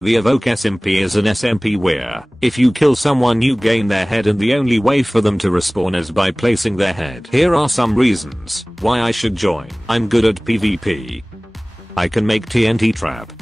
The Evoke SMP is an SMP where, if you kill someone you gain their head and the only way for them to respawn is by placing their head. Here are some reasons why I should join. I'm good at PvP. I can make TNT trap.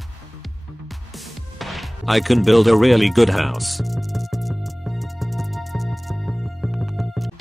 I can build a really good house.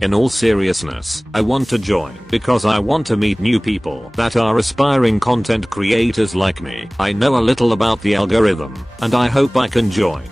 In all seriousness, I want to join because I want to meet new people that are aspiring content creators like me. I know a little about the algorithm, and I hope I can join.